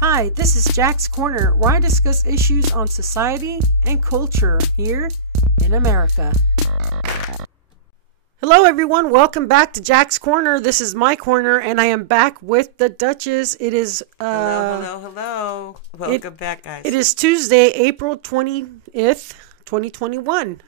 Hi, this is Jack's Corner, where I discuss issues on society and culture here in America. Hello, everyone. Welcome back to Jack's Corner. This is my corner, and I am back with the Duchess. It is uh, hello, hello, hello. Welcome back, guys. it is Tuesday, April twentieth, twenty twenty one.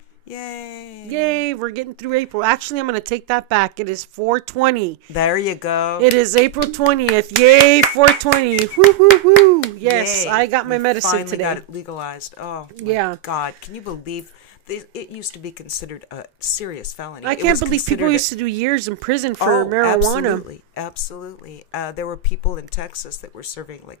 Yay. Yay! We're getting through April. Actually, I'm going to take that back. It is four twenty. There you go. It is April 20th. Yay, 420. Woo, woo, woo. Yes, Yay. I got my We medicine finally today. got it legalized. Oh, my Yeah. God. Can you believe? It used to be considered a serious felony. I can't believe people used to do years in prison for Oh, marijuana. Absolutely, absolutely. Uh, there were people in Texas that were serving like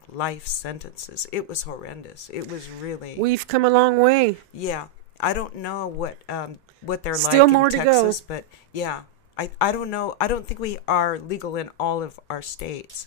life sentences. It was horrendous. It was really, We've come a long way. yeah. I don't know what um, what they're Still like more in to go. But yeah, I I don't know. I don't think we are legal in all of our states.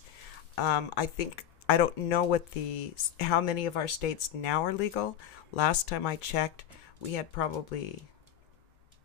Um, I think I don't know what the how many of our states now are legal. Last time I checked, we had probably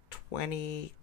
20,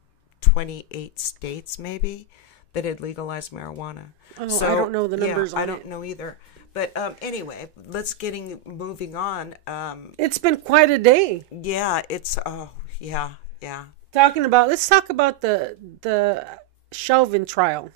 28 states maybe that had legalized marijuana. Oh, I don't know the numbers I on don't it. know either. But um, anyway, let's getting moving on. Um, It's been quite a day. yeah, it's oh yeah yeah. Talking about, let's talk about the the Chauvin trial.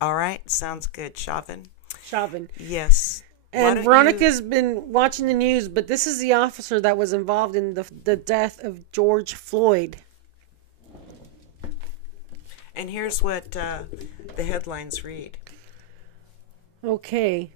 All right, sounds good, Chauvin. Chauvin. Yes. And Veronica's been watching the news, but this is the officer that was involved in the the death of George Floyd. and here's what uh, the headlines read. Okay.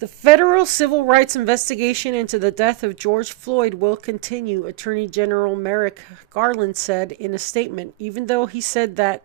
The federal civil rights investigation into the death of George Floyd will continue, Attorney General Merrick Garland said in a statement, even though he said that,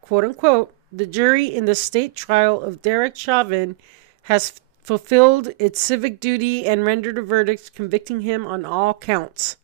quote unquote, the jury in the state trial of Derek Chauvin has fulfilled its civic duty and rendered a verdict convicting him on all counts.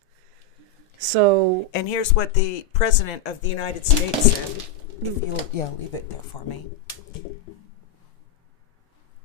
So, And here's what the president of the United States said. If you'll, yeah, leave it there for me.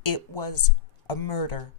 It was a murder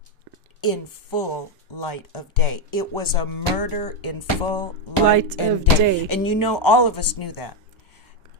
in full light of day. It was a murder in full light, Light of day. day. And you know, all of us knew that.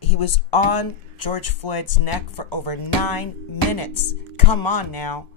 He was on George Floyd's neck for over nine minutes. Come on now.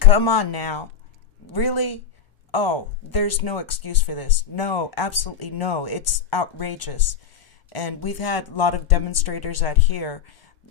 Come on now. Really? Oh, there's no excuse for this. No, absolutely no. It's outrageous. And we've had a lot of demonstrators out here.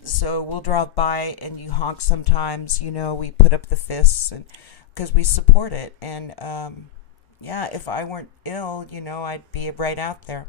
So we'll drive by and you honk sometimes, you know, we put up the fists and because we support it. And um, yeah, if I weren't ill, you know, I'd be right out there.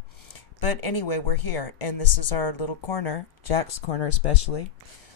But anyway, we're here and this is our little corner, Jack's corner especially.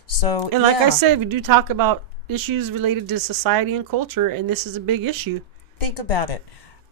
So and like I said, we do talk about issues related to society and culture, and this is a big issue. think about it.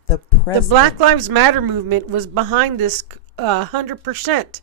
The The Black Lives Matter movement was behind this uh, 100%.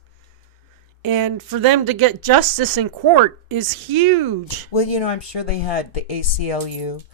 And for them to get justice in court is huge. Well, you know, I'm sure they had the ACLU,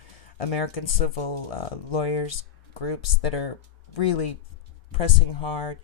American Civil uh, Lawyers groups that are really pressing hard.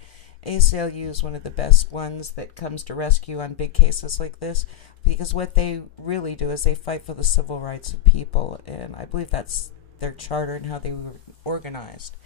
ACLU is one of the best ones that comes to rescue on big cases like this because what they really do is they fight for the civil rights of people, and I believe that's their charter and how they were organized.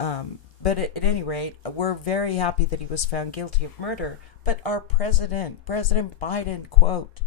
Um, but at, at any rate, we're very happy that he was found guilty of murder. But our president, President Biden, quote,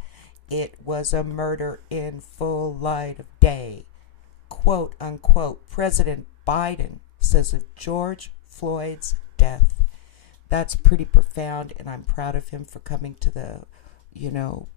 it was a murder in full light of day. Quote unquote. President Biden says of George Floyd's death. That's pretty profound, and I'm proud of him for coming to the, you know,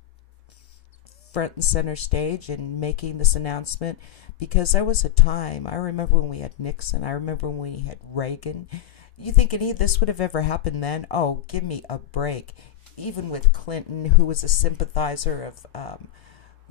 front and center stage and making this announcement because there was a time I remember when we had Nixon, I remember when we had Reagan. You think any of this would have ever happened then? Oh, give me a break. Even with Clinton, who was a sympathizer of um,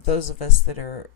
those of us that are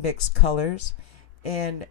mixed colors, and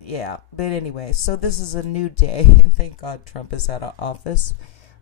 yeah. But anyway, so this is a new day, and thank God Trump is out of office.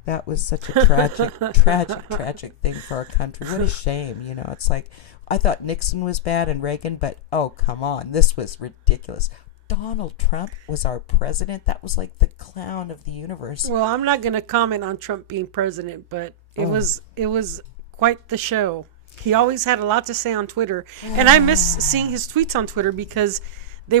That was such a tragic, tragic, tragic thing for our country. What a shame, you know. It's like I thought Nixon was bad and Reagan, but oh come on, this was ridiculous. Donald Trump was our president. That was like the clown of the universe. Well, I'm not going to comment on Trump being president, but it Oh. was it was quite the show. He always had a lot to say on Twitter, and I miss seeing his tweets on Twitter because they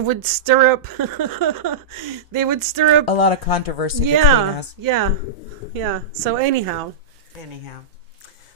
would stir up they would stir up A lot of controversy between yeah, us. yeah. Yeah. So anyhow, Anyhow.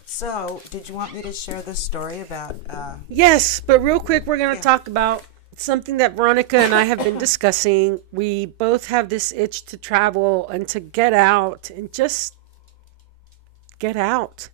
So, did you want me to share this story about? Uh, Yes, but real quick, we're going to Yeah. talk about something that Veronica and I have been discussing. We both have this itch to travel and to get out and just get out.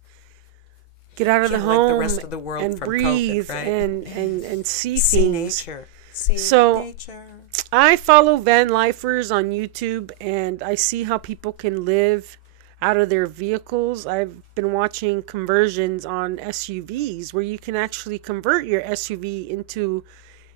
Get out of the Yeah, like home the rest of the world and from COVID, breathe right? and, and, and see see things. nature. See So- nature. I follow van lifers on YouTube and I see how people can live out of their vehicles. I've been watching conversions on SUVs where you can actually convert your SUV into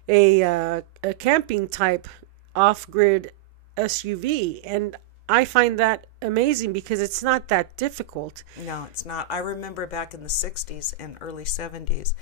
a uh, a camping type off-grid SUV and I find that amazing because it's not that difficult. No, it's not. I remember back in the 60s and early 70s,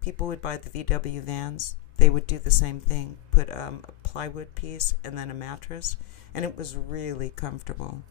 people would buy the VW vans. They would do the same thing put um, a plywood piece and then a mattress, and it was really comfortable.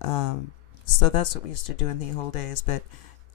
Um, so that's what we used to do in the old days, but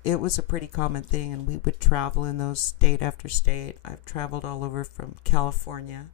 it was a pretty common thing, and we would travel in those state after state. I've traveled all over from California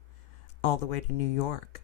all the way to New York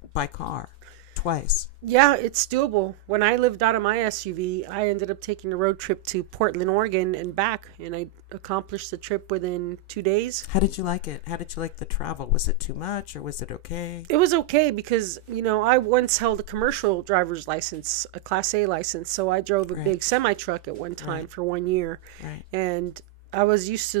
by car twice. Yeah, it's doable. When I lived out of my SUV, I ended up taking a road trip to Portland, Oregon, and back, and I accomplished the trip within two days. How did you like it? How did you like the travel? Was it too much or was it okay? It was okay because you know I once held a commercial driver's license, a Class A license, so I drove a Right. big semi truck at one time Right. for one year, Right. and I was used to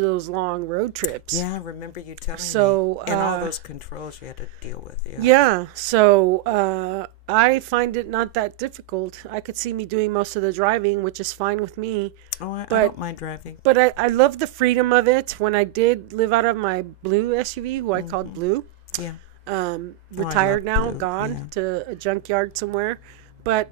those long road trips. Yeah, I remember you telling So, me. And all uh, those controls you had to deal with. Yeah. Yeah, so uh, I find it not that difficult. I could see me doing most of the driving, which is fine with me. Oh, I, I But- don't mind driving. But I, I love the freedom of it. When I did live out of my blue SUV, who I called Blue, Yeah. um, Oh, retired love now, Blue, gone yeah. to a junkyard somewhere. But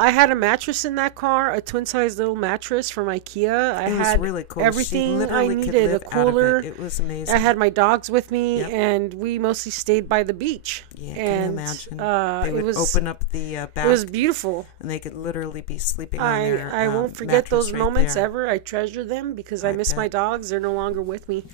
I had a mattress in that car, a twin size little mattress from IKEA. I It was had really cool. Everything I needed, a live out of cooler. It. it was amazing. I had my dogs with me, Yep. and we mostly stayed by the beach. yeah, can and you imagine? uh, they it would was open up the uh, back it was beautiful. and they could literally be sleeping on I their I um, won't forget those right moments there. ever. I treasure them because I, I miss my dogs. They're no longer with me,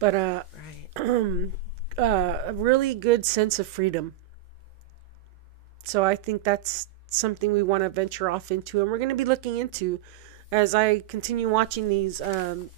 but uh, Right. uh, a really good sense of freedom. So I think that's something we want to venture off into, and we're going to be looking into as I continue watching these um,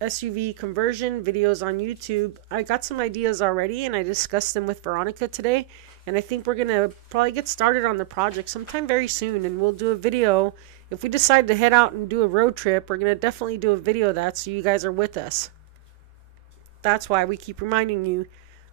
SUV conversion videos on YouTube. I got some ideas already, and I discussed them with Veronica today. And I think we're going to probably get started on the project sometime very soon, and we'll do a video. If we decide to head out and do a road trip, we're going to definitely do a video of that so you guys are with us. That's why we keep reminding you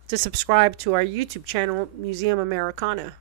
to subscribe to our YouTube channel, Museum Americana.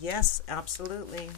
Yes, absolutely.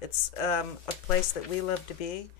It's um, a place that we love to be,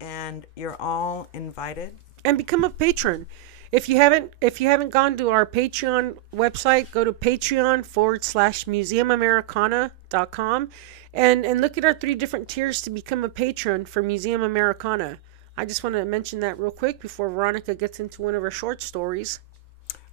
and you're all invited. and become a patron. If you haven't if you haven't gone to our Patreon website, go to Patreon forward slash museumamericana.com and, and look at our three different tiers to become a patron for Museum Americana. I just want to mention that real quick before Veronica gets into one of her short stories.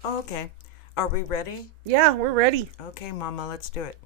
Oh, okay. Are we ready? Yeah, we're ready. Okay, Mama, let's do it.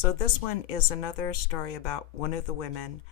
So, this one is another story about one of the women.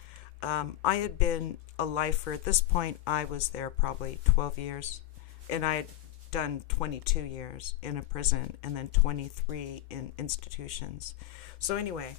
Um, I had been a lifer. At this point, I was there probably 12 years, and I had done 22 years in a prison and then 23 in institutions. So, anyway,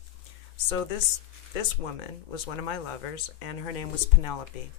so this this woman was one of my lovers, and her name was Penelope.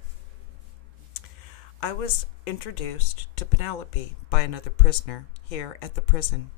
I was introduced to Penelope by another prisoner here at the prison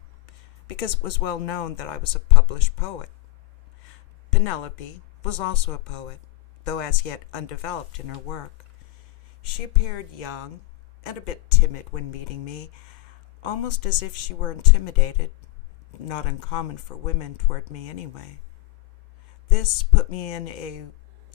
because it was well known that I was a published poet. Penelope was also a poet, though as yet undeveloped in her work. She appeared young and a bit timid when meeting me, almost as if she were intimidated, not uncommon for women toward me anyway. This put me in a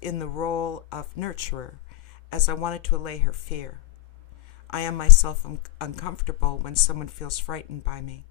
in the role of nurturer, as I wanted to allay her fear. I am myself un- uncomfortable when someone feels frightened by me.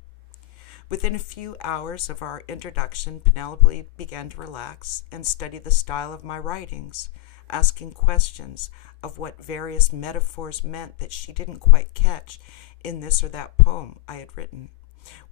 Within a few hours of our introduction, Penelope began to relax and study the style of my writings, asking questions of what various metaphors meant that she didn't quite catch in this or that poem I had written.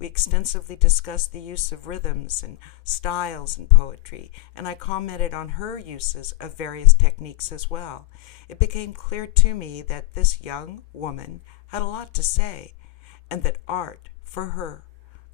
We extensively discussed the use of rhythms and styles in poetry, and I commented on her uses of various techniques as well. It became clear to me that this young woman had a lot to say, and that art, for her,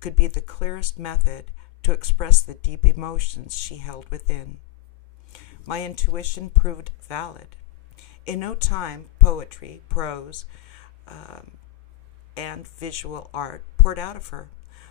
could be the clearest method to express the deep emotions she held within. my intuition proved valid. In no time, poetry, prose, um, and visual art poured out of her.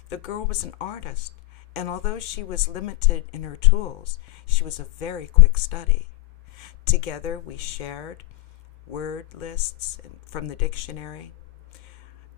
The girl was an artist, and although she was limited in her tools, she was a very quick study. Together, we shared word lists from the dictionary,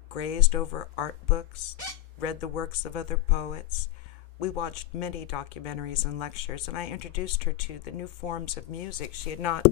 grazed over art books, read the works of other poets. We watched many documentaries and lectures, and I introduced her to the new forms of music she had not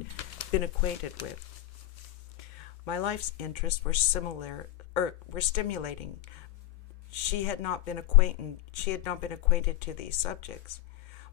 been acquainted with. My life's interests were similar, or er, were stimulating. She had not been acquainted. She had not been acquainted to these subjects.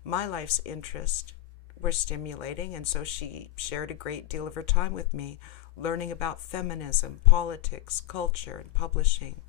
My life's interests were stimulating, and so she shared a great deal of her time with me, learning about feminism, politics, culture, and publishing.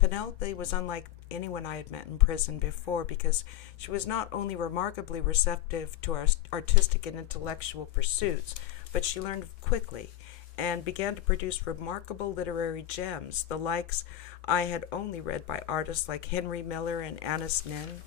Penelope was unlike anyone I had met in prison before because she was not only remarkably receptive to our artistic and intellectual pursuits, but she learned quickly and began to produce remarkable literary gems, the likes I had only read by artists like Henry Miller and Anaïs Nin.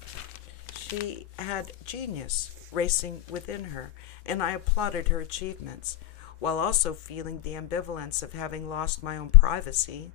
She had genius racing within her, and I applauded her achievements, while also feeling the ambivalence of having lost my own privacy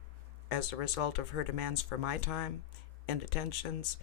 as a result of her demands for my time and attentions.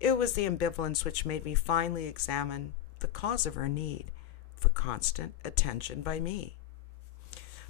It was the ambivalence which made me finally examine the cause of her need for constant attention by me.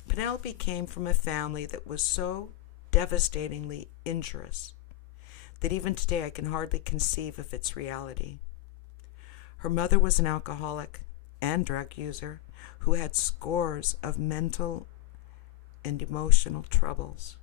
Penelope came from a family that was so devastatingly injurious that even today I can hardly conceive of its reality. Her mother was an alcoholic and drug user who had scores of mental and emotional troubles.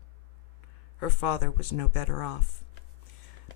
Her father was no better off.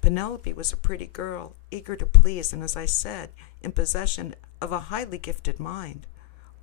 Penelope was a pretty girl, eager to please, and as I said, in possession of a highly gifted mind.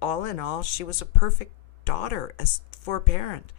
All in all, she was a perfect daughter as for a parent.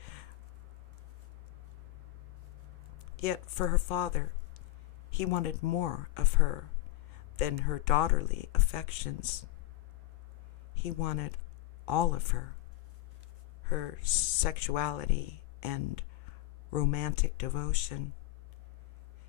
Yet for her father, he wanted more of her than her daughterly affections. He wanted all of her, her sexuality and romantic devotion.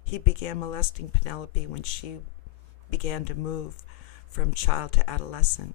He began molesting Penelope when she began to move from child to adolescent.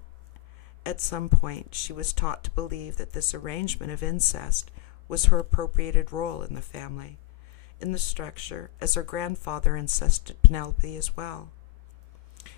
At some point, she was taught to believe that this arrangement of incest was her appropriated role in the family, in the structure, as her grandfather incested Penelope as well.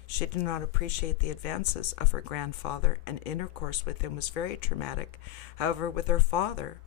She did not appreciate the advances of her grandfather, and intercourse with him was very traumatic. However, with her father,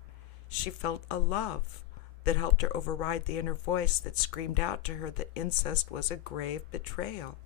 she felt a love that helped her override the inner voice that screamed out to her that incest was a grave betrayal.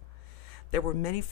There were many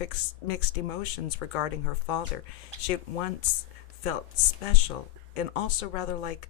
mixed emotions regarding her father. She at once felt special and also rather like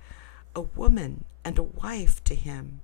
a woman and a wife to him.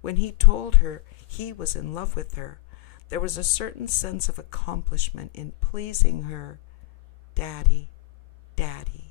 When he told her he was in love with her, there was a certain sense of accomplishment in pleasing her, Daddy, Daddy,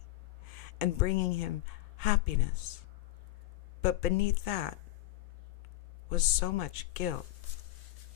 and bringing him happiness. But beneath that was so much guilt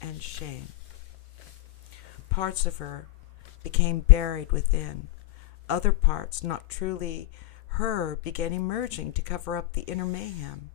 and shame. Parts of her became buried within. Other parts, not truly her, began emerging to cover up the inner mayhem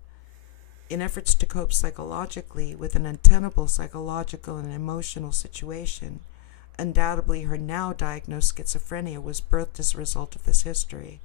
in efforts to cope psychologically with an untenable psychological and emotional situation. Undoubtedly, her now diagnosed schizophrenia was birthed as a result of this history.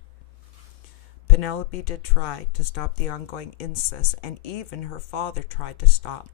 Penelope did try to stop the ongoing incest, and even her father tried to stop,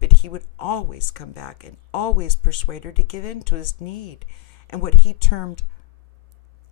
but he would always come back and always persuade her to give in to his need and what he termed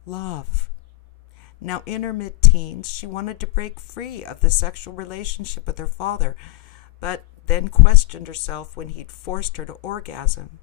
love. Now, in her mid teens, she wanted to break free of the sexual relationship with her father, but then questioned herself when he'd forced her to orgasm.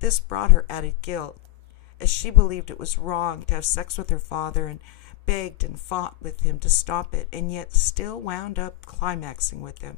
This brought her added guilt, as she believed it was wrong to have sex with her father and begged and fought with him to stop it, and yet still wound up climaxing with him.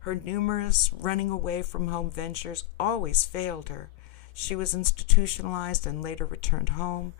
Her numerous running away from home ventures always failed her. She was institutionalized and later returned home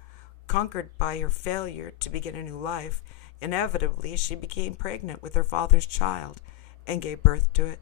Conquered by her failure to begin a new life, inevitably she became pregnant with her father's child and gave birth to it.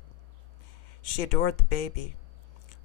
She adored the baby,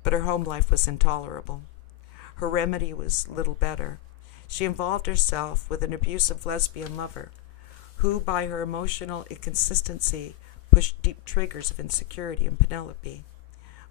but her home life was intolerable. Her remedy was little better. She involved herself with an abusive lesbian lover who, by her emotional inconsistency, pushed deep triggers of insecurity in Penelope.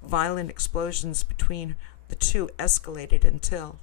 Violent explosions between the two escalated until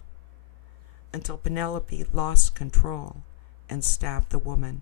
until Penelope lost control and stabbed the woman,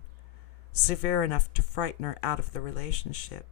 severe enough to frighten her out of the relationship.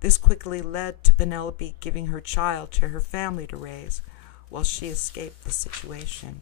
This quickly led to Penelope giving her child to her family to raise while she escaped the situation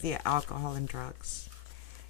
via alcohol and drugs.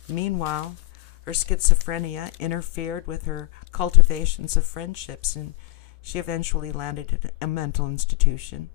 Meanwhile, her schizophrenia interfered with her cultivations of friendships, and she eventually landed in a mental institution.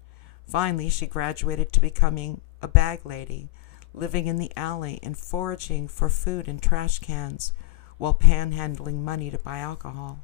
Finally, she graduated to becoming a bag lady, living in the alley and foraging for food in trash cans while panhandling money to buy alcohol.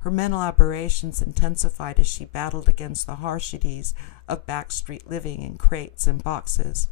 Her mental aberrations intensified as she battled against the harshities of backstreet living in crates and boxes.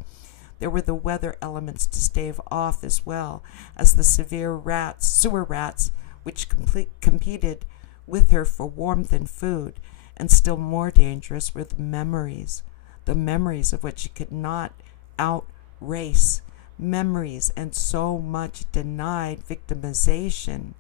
There were the weather elements to stave off as well as the severe rats, sewer rats, which complete, competed with her for warmth and food. And still more dangerous were the memories, the memories of which she could not outrace, memories and so much denied victimization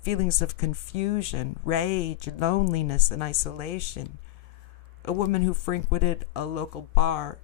feelings of confusion, rage, loneliness, and isolation. A woman who frequented a local bar,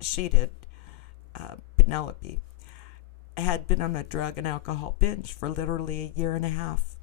she did, uh, Penelope, had been on a drug and alcohol binge for literally a year and a half.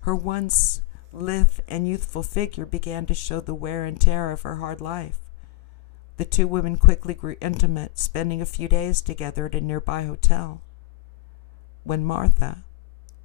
Her once lithe and youthful figure began to show the wear and tear of her hard life. The two women quickly grew intimate, spending a few days together at a nearby hotel. When Martha,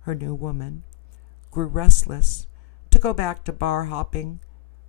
her new woman, grew restless to go back to bar hopping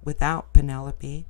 without Penelope.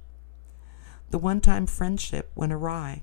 The one time friendship went awry.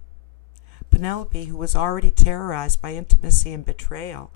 Penelope, who was already terrorized by intimacy and betrayal,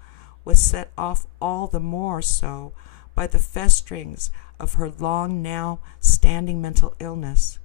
was set off all the more so by the festerings of her long now standing mental illness.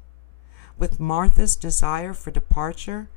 With Martha's desire for departure,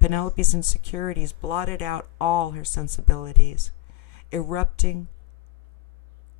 Penelope's insecurities blotted out all her sensibilities, erupting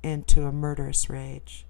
into a murderous rage.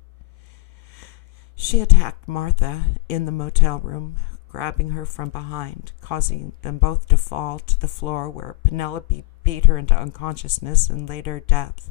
She attacked Martha in the motel room, grabbing her from behind, causing them both to fall to the floor where Penelope beat her into unconsciousness and later death.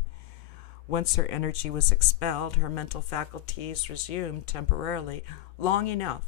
Once her energy was expelled, her mental faculties resumed temporarily, long enough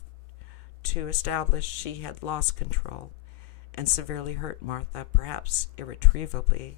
to establish she had lost control and severely hurt Martha, perhaps irretrievably.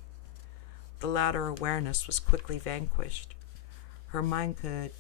The latter awareness was quickly vanquished. Her mind could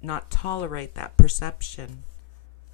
not tolerate that perception.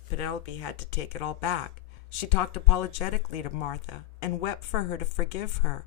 Penelope had to take it all back. She talked apologetically to Martha and wept for her to forgive her.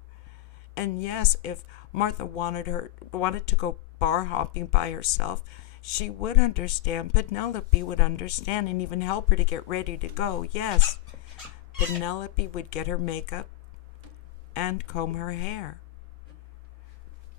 And yes, if Martha wanted her wanted to go bar hopping by herself, she would understand. Penelope would understand and even help her to get ready to go. Yes, Penelope would get her makeup and comb her hair.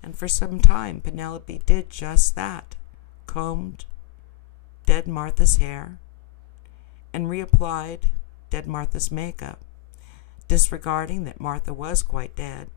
And for some time, Penelope did just that combed dead Martha's hair and reapplied dead Martha's makeup, disregarding that Martha was quite dead.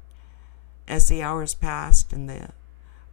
As the hours passed and the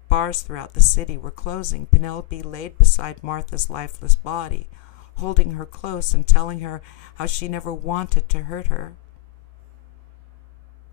bars throughout the city were closing, Penelope laid beside Martha's lifeless body, holding her close and telling her how she never wanted to hurt her.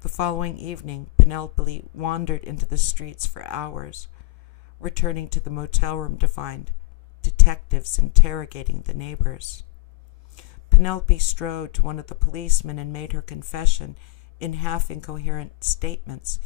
The following evening, Penelope wandered into the streets for hours, returning to the motel room to find detectives interrogating the neighbors. Penelope strode to one of the policemen and made her confession in half incoherent statements.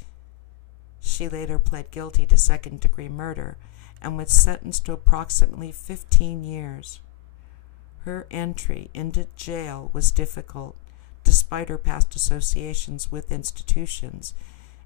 She later pled guilty to second degree murder and was sentenced to approximately 15 years. Her entry into jail was difficult despite her past associations with institutions.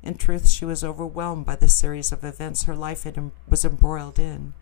In truth, she was overwhelmed by the series of events her life had, was embroiled in.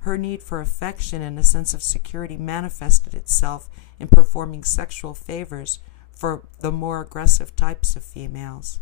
Her need for affection and a sense of security manifested itself in performing sexual favors for the more aggressive types of females.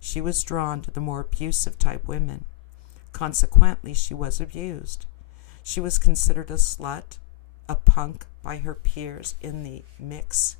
She was drawn to the more abusive type women. Consequently, she was abused. She was considered a slut, a punk by her peers in the mix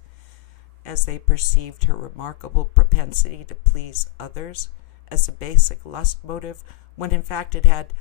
as they perceived her remarkable propensity to please others as a basic lust motive, when in fact it had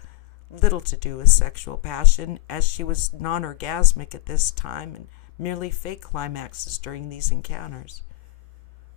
little to do with sexual passion, as she was non orgasmic at this time and merely fake climaxes during these encounters.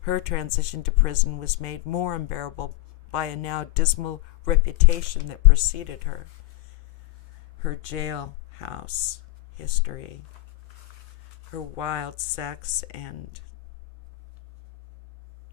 Her transition to prison was made more unbearable by a now dismal reputation that preceded her. Her jailhouse history, her wild sex and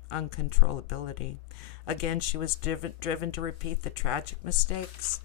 uncontrollability. Again, she was driven, driven to repeat the tragic mistakes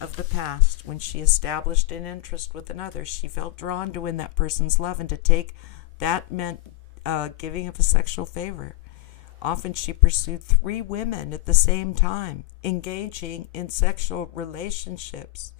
of the past. When she established an interest with another, she felt drawn to win that person's love, and to take that meant uh, giving of a sexual favor. Often she pursued three women at the same time, engaging in sexual relationships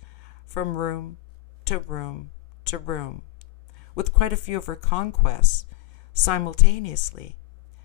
from room to room to room, with quite a few of her conquests simultaneously.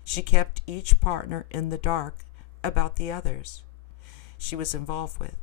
She kept each partner in the dark about the others she was involved with.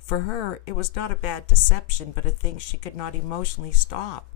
For her, it was not a bad deception, but a thing she could not emotionally stop.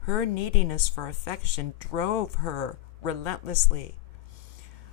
Her neediness for affection drove her relentlessly.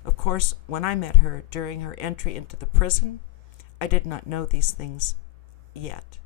Of course, when I met her during her entry into the prison, I did not know these things yet.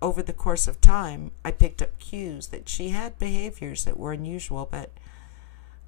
Over the course of time, I picked up cues that she had behaviors that were unusual, but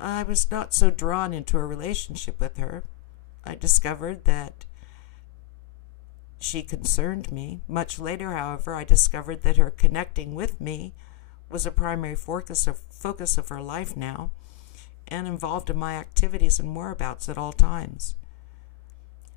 I was not so drawn into a relationship with her. I discovered that she concerned me. Much later, however, I discovered that her connecting with me was a primary focus of, focus of her life now and involved in my activities and whereabouts at all times.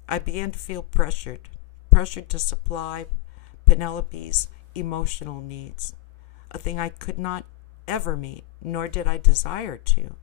I began to feel pressured, pressured to supply Penelope's emotional needs, a thing I could not ever meet, nor did I desire to.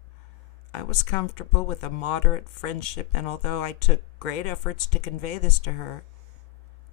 I was comfortable with a moderate friendship, and although I took great efforts to convey this to her,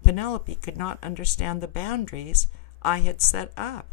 Penelope could not understand the boundaries I had set up,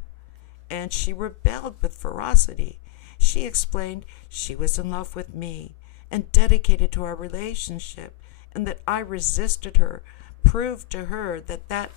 and she rebelled with ferocity. She explained she was in love with me and dedicated to our relationship, and that I resisted her, proved to her that that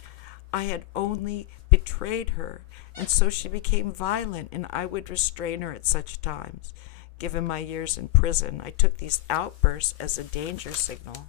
I had only betrayed her, and so she became violent, and I would restrain her at such times. Given my years in prison, I took these outbursts as a danger signal.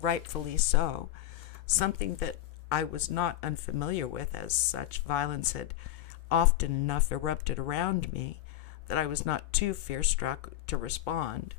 Rightfully so. Something that I was not unfamiliar with, as such violence had often enough erupted around me that I was not too fear struck to respond.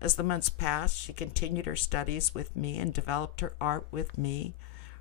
As the months passed, she continued her studies with me and developed her art with me.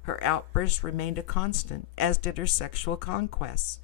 Her outbursts remained a constant, as did her sexual conquests.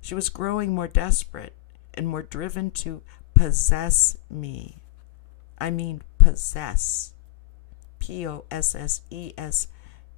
She was growing more desperate and more driven to possess me. I mean, possess. P O S S E S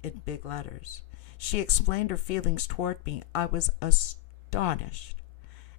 in big letters. She explained her feelings toward me. I was astonished,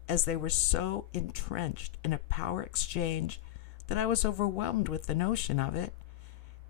as they were so entrenched in a power exchange that I was overwhelmed with the notion of it.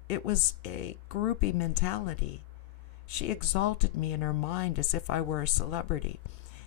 It was a groupie mentality. She exalted me in her mind as if I were a celebrity,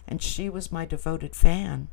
and she was my devoted fan.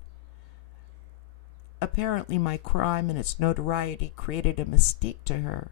Apparently, my crime and its notoriety created a mystique to her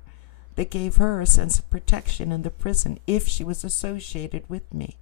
that gave her a sense of protection in the prison if she was associated with me.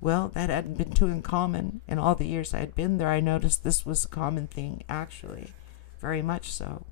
Well, that hadn't been too uncommon. In all the years I had been there, I noticed this was a common thing, actually, very much so.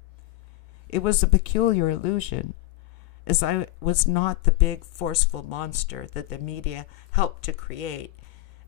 It was a peculiar illusion, as I was not the big, forceful monster that the media helped to create,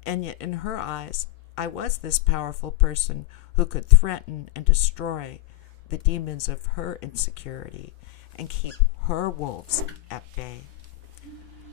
and yet in her eyes, I was this powerful person who could threaten and destroy the demons of her insecurity and keep her wolves at bay.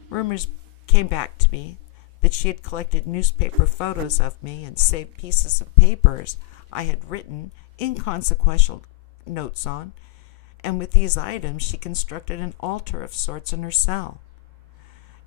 Rumors came back to me that she had collected newspaper photos of me and saved pieces of papers I had written inconsequential notes on, and with these items she constructed an altar of sorts in her cell.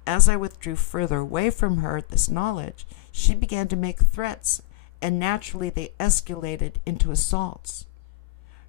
As I withdrew further away from her this knowledge, she began to make threats and naturally they escalated into assaults.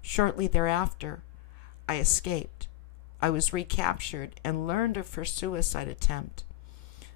Shortly thereafter, I escaped. I was recaptured and learned of her suicide attempt.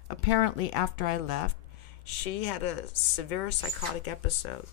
Apparently, after I left, she had a severe psychotic episode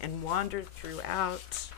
and wandered throughout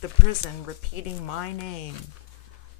the prison repeating my name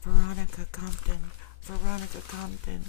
Veronica Compton, Veronica Compton,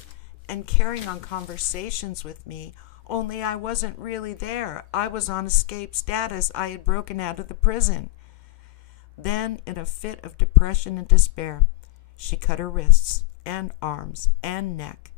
and carrying on conversations with me only I wasn't really there. I was on escape status. I had broken out of the prison. Then, in a fit of depression and despair, she cut her wrists and arms and neck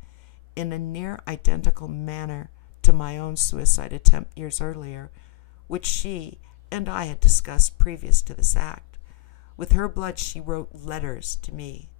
in a near identical manner to my own suicide attempt years earlier, which she and I had discussed previous to this act. With her blood, she wrote letters to me,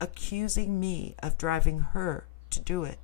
accusing me of driving her to do it.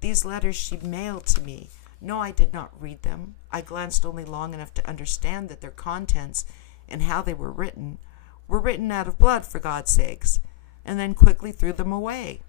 These letters she mailed to me, No, I did not read them. I glanced only long enough to understand that their contents and how they were written were written out of blood, for God's sakes, and then quickly threw them away.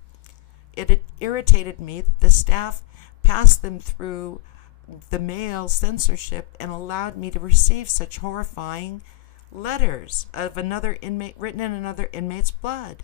It irritated me that the staff passed them through the mail censorship and allowed me to receive such horrifying letters of another inmate written in another inmate's blood.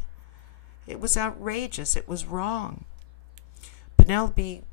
It was outrageous. It was wrong. Penelope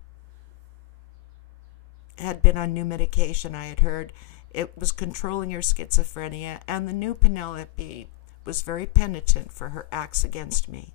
had been on new medication, I had heard. It was controlling her schizophrenia, and the new Penelope was very penitent for her acts against me.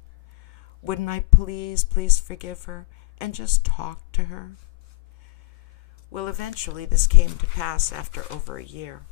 Wouldn't I please, please forgive her and just talk to her? Well, eventually this came to pass after over a year.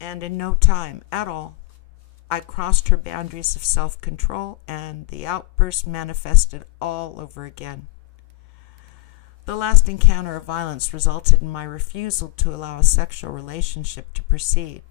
And in no time at all, I crossed her boundaries of self control, and the outburst manifested all over again. The last encounter of violence resulted in my refusal to allow a sexual relationship to proceed.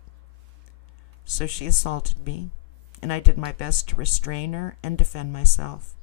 So she assaulted me, and I did my best to restrain her and defend myself.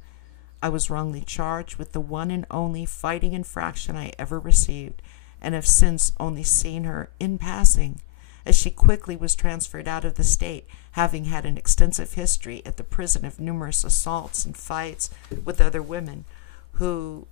I was wrongly charged with the one and only fighting infraction I ever received, and have since only seen her in passing, as she quickly was transferred out of the state, having had an extensive history at the prison of numerous assaults and fights with other women who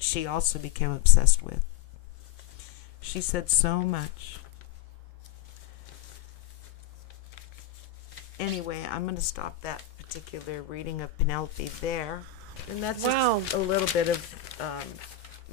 she also became obsessed with. She said so much. Anyway, I'm going to stop that particular reading of Penelope there. And that's wow. a little bit of um,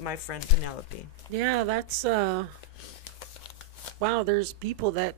my friend Penelope. Yeah, that's uh wow, there's people that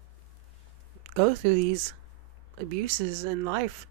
go through these abuses in life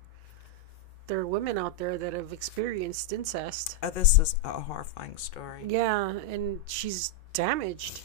there are women out there that have experienced incest. Uh, this is a horrifying story. Yeah, and she's damaged.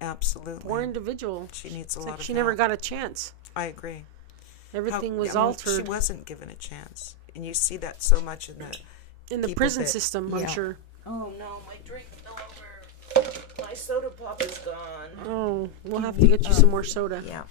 Absolutely. Poor individual. She needs a it's lot like of She help. never got a chance. I agree. Everything How, was yeah, altered. She wasn't given a chance. And you see that so much in the in the prison that, system, yeah. I'm sure. Oh no, my drink no longer my soda pop is gone. Oh, we'll have to get you um, some more soda. Yeah.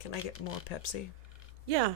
Can I get more Pepsi? Yeah.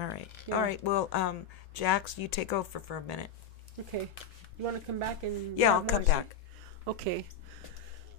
All right. Yeah. All right. Well, um Jax, you take over for a minute. Okay. You want to come back and yeah, I'll come back. Okay.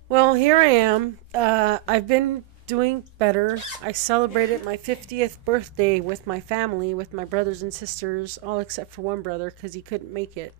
Well, here I am. Uh, I've been doing better. I celebrated my 50th birthday with my family, with my brothers and sisters, all except for one brother because he couldn't make it.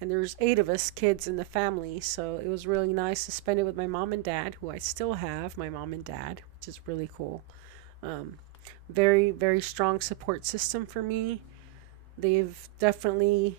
And there's eight of us kids in the family, so it was really nice to spend it with my mom and dad, who I still have, my mom and dad, which is really cool. Um, very, very strong support system for me. They've definitely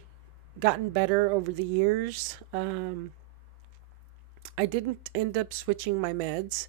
gotten better over the years. Um, I didn't end up switching my meds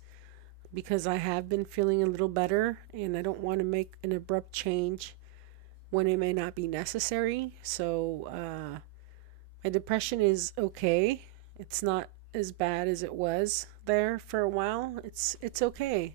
because I have been feeling a little better and I don't want to make an abrupt change when it may not be necessary. So, uh, my depression is okay. It's not as bad as it was there for a while. It's it's okay.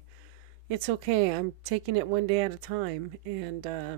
It's okay. I'm taking it one day at a time and uh,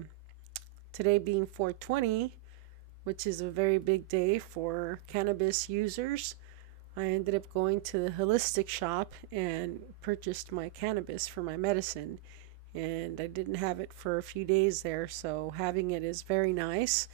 Today being 420, which is a very big day for cannabis users. I ended up going to the holistic shop and purchased my cannabis for my medicine. And I didn't have it for a few days there, so having it is very nice.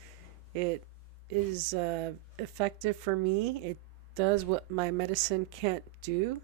It is uh, effective for me. It does what my medicine can't do.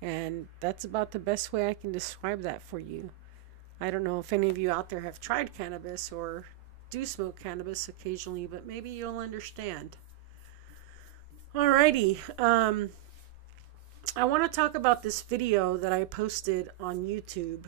And that's about the best way I can describe that for you. I don't know if any of you out there have tried cannabis or do smoke cannabis occasionally, but maybe you'll understand. Alrighty. Um, I want to talk about this video that I posted on YouTube.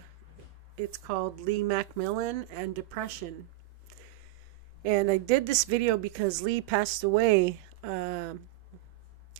It's called Lee Macmillan and Depression. And I did this video because Lee passed away. Uh,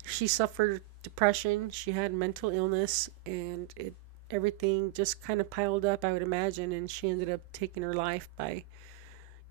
she suffered depression. She had mental illness, and it everything just kind of piled up. I would imagine, and she ended up taking her life by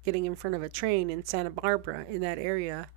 getting in front of a train in Santa Barbara in that area.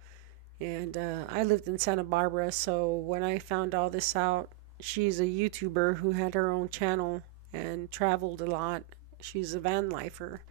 And uh, I lived in Santa Barbara, so when I found all this out, she's a YouTuber who had her own channel and traveled a lot. She's a van lifer.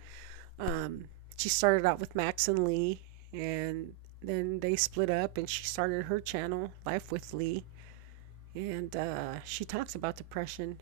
Um, she started out with Max and Lee, and then they split up, and she started her channel, Life with Lee. And uh, she talks about depression.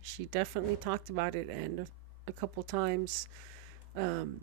She definitely talked about it, and a couple times um,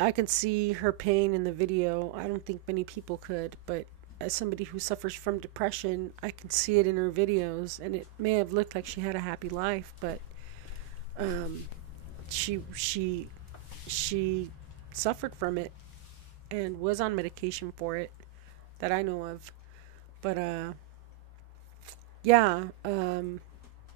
I can see her pain in the video. I don't think many people could, but as somebody who suffers from depression, I can see it in her videos, and it may have looked like she had a happy life, but um, she she she suffered from it and was on medication for it that I know of. But uh yeah, um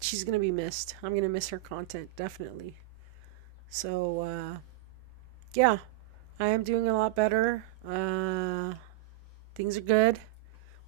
she's to be missed. I'm to miss her content definitely. So uh yeah, I am doing a lot better. Uh things are good.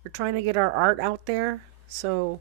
We're trying to get our art out there. So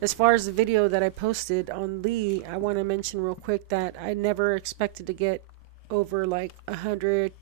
as far as the video that I posted on Lee, I want to mention real quick that I never expected to get over like a hundred,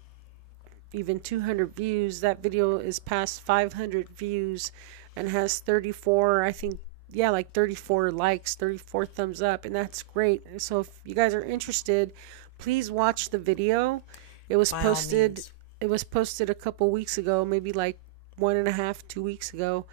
even 200 views. That video is past 500 views and has 34, I think, yeah, like 34 likes, 34 thumbs up, and that's great. So if you guys are interested, please watch the video. It was posted. It was posted a couple weeks ago, maybe like one and a half, two weeks ago.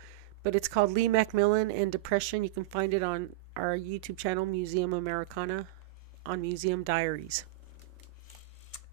But it's called Lee Macmillan and Depression. You can find it on our YouTube channel, Museum Americana, on Museum Diaries.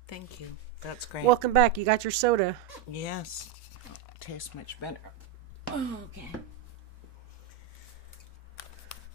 Thank you. That's great. Welcome back. You got your soda. yes. tastes much better. Oh, okay.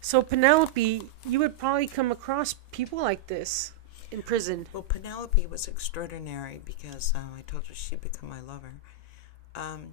So Penelope, you would probably come across people like this in prison. Well, Penelope was extraordinary because um, I told her she'd become my lover. Um,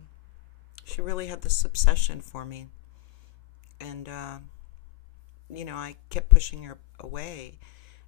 she really had this obsession for me. And, uh, you know, I kept pushing her away.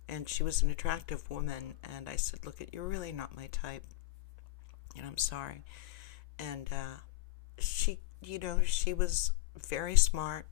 And she was an attractive woman. And I said, Look, you're really not my type. And I'm sorry. And uh, she, you know, she was very smart,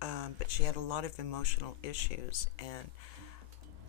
um, but she had a lot of emotional issues. And,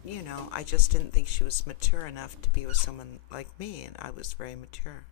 you know, I just didn't think she was mature enough to be with someone like me, and I was very mature.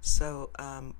So um,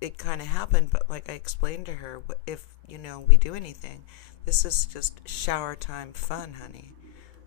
it kind of happened, but like I explained to her, if you know we do anything, this is just shower time fun, honey.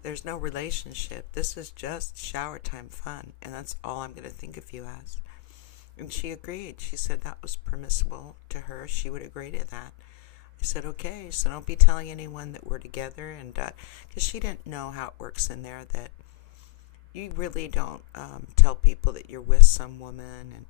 There's no relationship. This is just shower time fun, and that's all I'm going to think of you as. And she agreed. She said that was permissible to her. She would agree to that. I said, okay, so don't be telling anyone that we're together. And because she didn't know how it works in there, that you really don't um, tell people that you're with some woman. And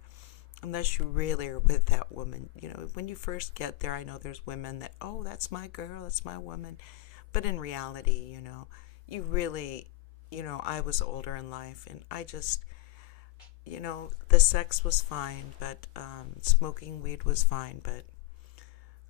unless you really are with that woman, you know, when you first get there, I know there's women that, oh, that's my girl, that's my woman. But in reality, you know, you really, you know, I was older in life and I just, you know, the sex was fine, but um, smoking weed was fine, but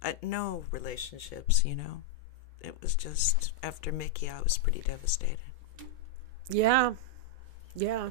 uh, no relationships, you know. It was just after Mickey, I was pretty devastated Yeah. Yeah.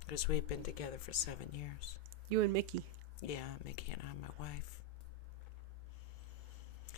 because we've been together for seven years. You and Mickey. Yeah, Mickey and I, my wife.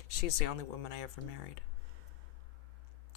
She's the only woman I ever married.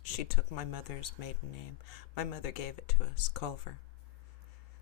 She took my mother's maiden name. My mother gave it to us, Culver.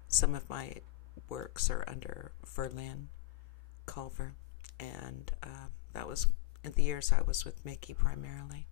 Some of my works are under Verlin Culver, and uh, that was in the years I was with Mickey primarily.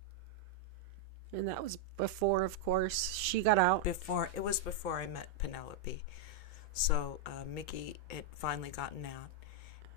And that was before, of course, she got out. Before it was before I met Penelope, so uh, Mickey had finally gotten out,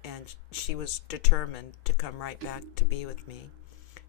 and she was determined to come right back to be with me.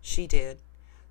She did.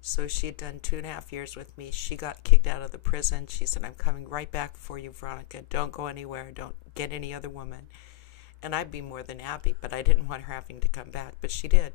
So she had done two and a half years with me. She got kicked out of the prison. She said, "I'm coming right back for you, Veronica. Don't go anywhere. Don't get any other woman." And I'd be more than happy, but I didn't want her having to come back. But she did.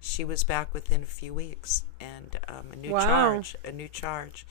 She was back within a few weeks, and um, a new Wow. charge, a new charge,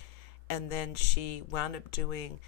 and then she wound up doing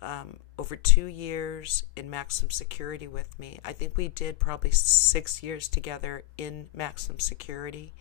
um, over two years in maximum security with me. I think we did probably six years together in maximum security,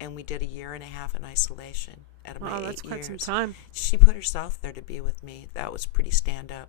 and we did a year and a half in isolation. Out of my Wow, eight that's quite years, some time. she put herself there to be with me. That was pretty stand up.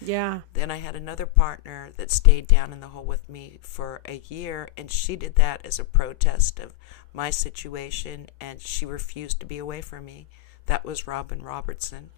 Yeah. Then I had another partner that stayed down in the hole with me for a year, and she did that as a protest of my situation, and she refused to be away from me. That was Robin Robertson.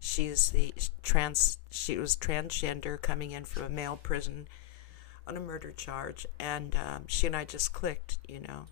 She is the trans. She was transgender, coming in from a male prison on a murder charge, and um, she and I just clicked. You know,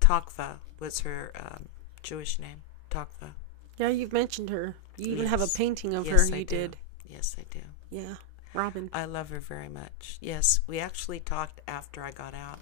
Takva was her um, Jewish name. Takva. Yeah, you've mentioned her. You even have a painting of Yes, her. I You do. did. Yes, I do. Yeah. Robin. I love her very much. Yes, we actually talked after I got out.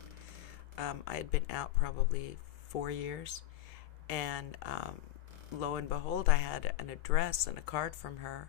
Um, I had been out probably four years, and um, lo and behold, I had an address and a card from her,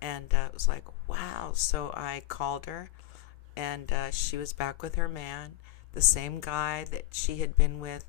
and uh, it was like, wow. So I called her, and uh, she was back with her man, the same guy that she had been with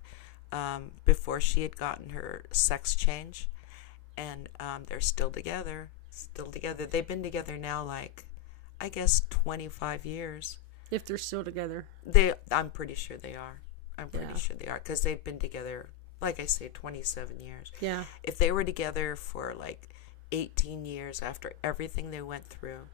um, before she had gotten her sex change, and um, they're still together. Still together. They've been together now, like I guess, twenty five years. If they're still together, they. I'm pretty sure they are. I'm pretty Yeah. sure they are because they've been together, like I say, 27 years. yeah, If they were together for like 18 years after everything they went through,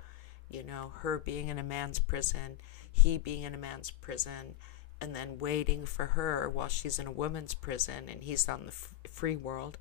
you know, her being in a man's prison, he being in a man's prison, and then waiting for her while she's in a woman's prison and he's on the f- free world,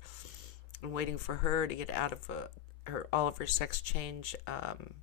and waiting for her to get out of uh her all of her sex change. Um,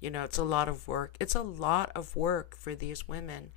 you know, it's a lot of work. It's a lot of work for these women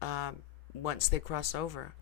um, once they cross over.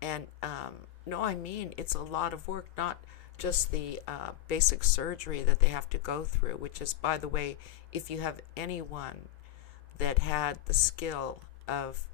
And um, no, I mean, it's a lot of work, not just the uh, basic surgery that they have to go through, which is, by the way, if you have anyone that had the skill of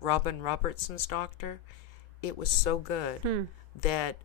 Robin Robertson's doctor, it was so good that,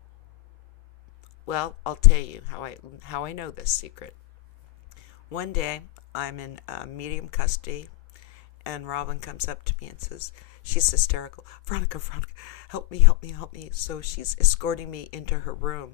well, I'll tell you how I how I know this secret. One day, I'm in uh, medium custody, and Robin comes up to me and says, she's hysterical. Veronica, Veronica, help me, help me, help me. So she's escorting me into her room.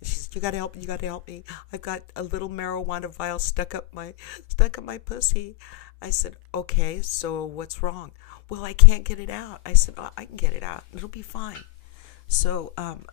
And she says, you gotta help me, you gotta help me. I've got a little marijuana vial stuck up my, stuck up my pussy. I said, okay, so what's wrong? Well, I can't get it out. I said, oh, I can get it out. It'll be fine. So, um,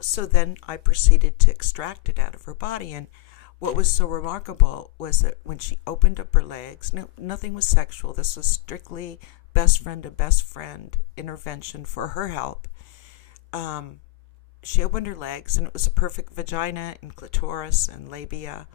so then I proceeded to extract it out of her body. And what was so remarkable was that when she opened up her legs, no, nothing was sexual. This was strictly best friend to best friend intervention for her help. Um, she opened her legs, and it was a perfect vagina and clitoris and labia.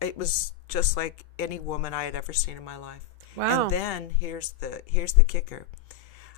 It was just like any woman I had ever seen in my life. Wow. And then here's the here's the kicker.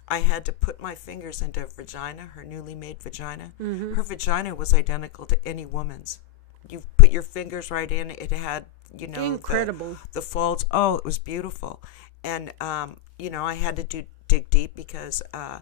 I had to put my fingers into her vagina, her newly made vagina. Her vagina was identical to any woman's. You put your fingers right in, it had, you know, the- Incredible. The, folds. Oh, it was beautiful. And, um, you know, I had to do dig deep because uh,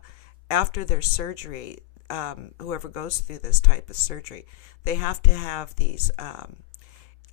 after their surgery, um, whoever goes through this type of surgery, they have to have these um,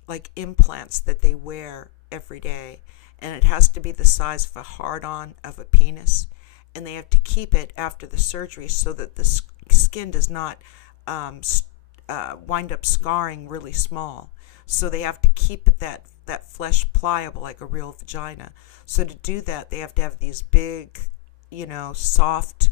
like implants that they wear every day, and it has to be the size of a hard on of a penis, and they have to keep it after the surgery so that the skin does not um, uh, wind up scarring really small. So they have to keep it that that flesh pliable like a real vagina. So to do that, they have to have these big, you know, soft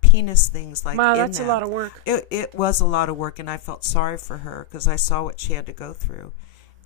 penis things like Wow, that's a lot of work. It it was a lot of work, and I felt sorry for her because I saw what she had to go through,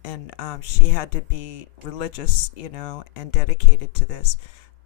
and um, she had to be religious, you know, and dedicated to this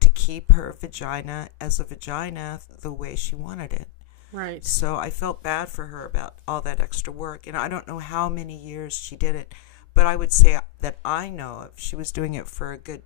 to keep her vagina as a vagina the way she wanted it. Right. So I felt bad for her about all that extra work, and I don't know how many years she did it, but I would say that I know of she was doing it for a good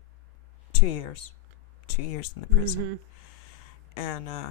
two years, two years in the prison, and uh,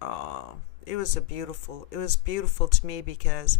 oh, it was a beautiful. It was beautiful to me because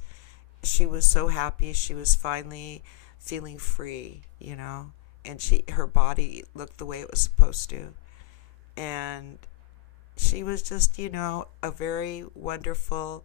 she was so happy. She was finally feeling free, you know, and she her body looked the way it was supposed to, and she was just, you know, a very wonderful,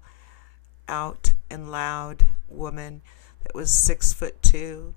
out and loud woman that was six foot two,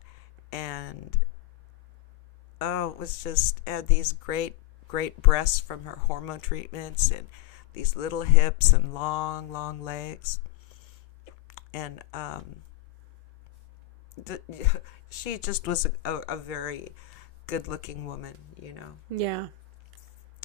and oh, it was just had these great, great breasts from her hormone treatments and these little hips and long, long legs, and um, she just was a, a, very good-looking woman, you know. Yeah.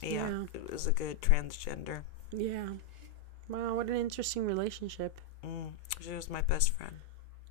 Yeah, Yeah. it was a good transgender. Yeah. Wow, what an interesting relationship. Mm, she was my best friend.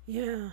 Yeah.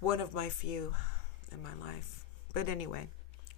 One of my few in my life. But anyway,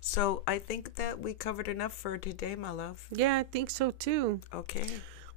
so I think that we covered enough for today, my love. Yeah, I think so too. Okay.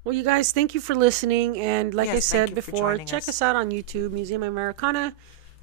Well, you guys, thank you for listening. And like I Yes, thank said before, check us. us out on YouTube, Museum Americana.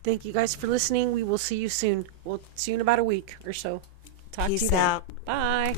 Thank you guys for listening. We will see you soon. We'll see you in about a week or so. Talk to you Peace then. Bye.